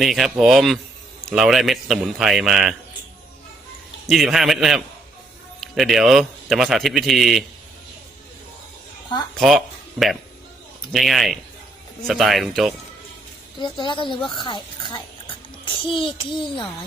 นี่ครับผมเราได้เม็ดสมุนไพรมา 25 เม็ดนะครับแล้วเดี๋ยวจะมาสาธิตวิธี เพราะเพาะแบบง่ายๆ สไตล์ลุงโจ๊กตอนแรกก็นึกว่าไข่ไข่ขี้ขี้หนอน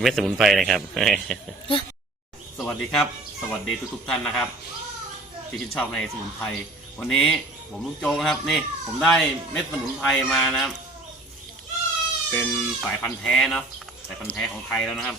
เม็ดสมุนไพรนะครับ สวัสดีครับ สวัสดีทุกๆท่านนะครับ ที่ชื่นชอบในสมุนไพรวันนี้ผมลุงโจ๊กนะครับ นี่ ผมได้เม็ดสมุนไพรมานะครับ เป็นสายพันธุ์แท้เนาะสายพันธุ์แท้ของไทยแล้วนะครับ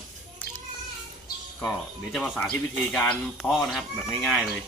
ก็เดี๋ยวจะมาสาธิตวิธีการเพาะนะครับ แบบง่ายๆเลย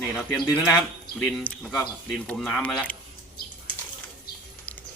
นี่เราเตรียมดินไว้แล้วครับ ดินแล้วก็ดินพรมน้ำไว้แล้ว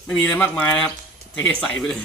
ไม่มีอะไรมากมายนะครับ เทใส่ไปเลย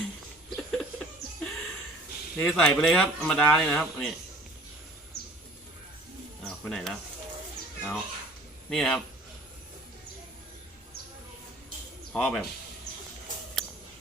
เทใส่ไปเลยครับธรรมดาเลยนะครับนี่เอาไปไหนแล้วเอานี่นะครับเพาะแบบ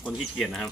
คนขี้เกียจนะครับ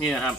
นี่นะครับ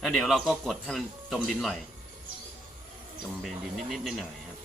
แล้วเดี๋ยวเราก็กดให้มันจมดินหน่อย จมเป็นดินนิดๆหน่อยๆครับ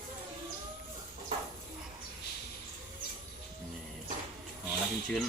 นี่พอแล้วชื้น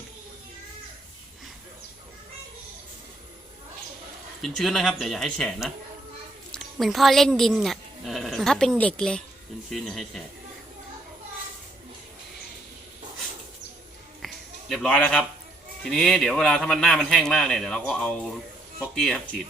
ๆชื้นๆนะครับแต่อย่าให้แฉะนะ เหมือนพ่อเล่นดินน่ะเออเหมือนพ่อเป็นเด็กเลย ชื้นๆอย่าให้แฉะ เรียบร้อยแล้วครับ ทีนี้เดี๋ยวเวลาถ้ามันหน้ามันแห้งมากเนี่ยเดี๋ยวเราก็เอาฟอกกี้ครับฉีด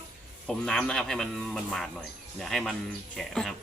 พรมน้ำนะครับ ให้มันมันหมาดหน่อยอย่าให้มันแฉะนะครับ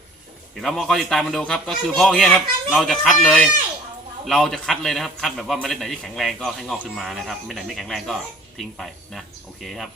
เดี๋ยวเรามาคอยติดตามมันดูครับ ก็คือพอย่างเงี้ยครับ เราจะคัดเลย เราจะคัดเลยนะครับ คัดแบบว่าเมล็ดไหนที่แข็งแรงก็ให้งอกขึ้นมานะครับเมล็ดไหนไม่แข็งแรงก็ทิ้งไปนะโอเคครับ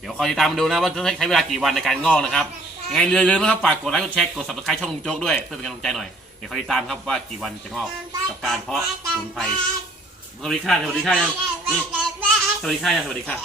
เดี๋ยวคอยติดตามมันดูนะว่าจะใช้เวลากี่วันในการงอกนะครับยังไงลืมๆนะครับฝากกดไลค์กดแชร์กด subscribe ช่องลุงโจ๊กด้วยเพื่อเป็นกำลังใจหน่อยเดี๋ยวคอยติดตามครับว่ากี่วันจะงอกกับการเพาะสมุนไพร สวัสดีค่ะสวัสดีค่ะยังนี่สวัสดีค่ะยังสวัสดีค่ะ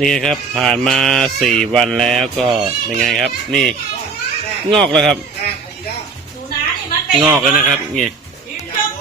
นี่ครับผ่านมาสี่วันแล้วก็เป็นไงครับ นี่ งอกแล้วครับ งอกแล้วนะครับนี่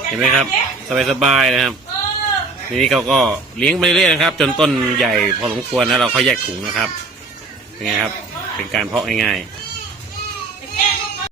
เห็นไหมครับ สบายๆนะครับทีนี้เขาก็เลี้ยงไปเรื่อยๆนะครับ จนต้นใหญ่พอสมควรแล้วเราค่อยแยกถุงนะครับเป็นไงครับ เป็นการเพาะง่ายๆ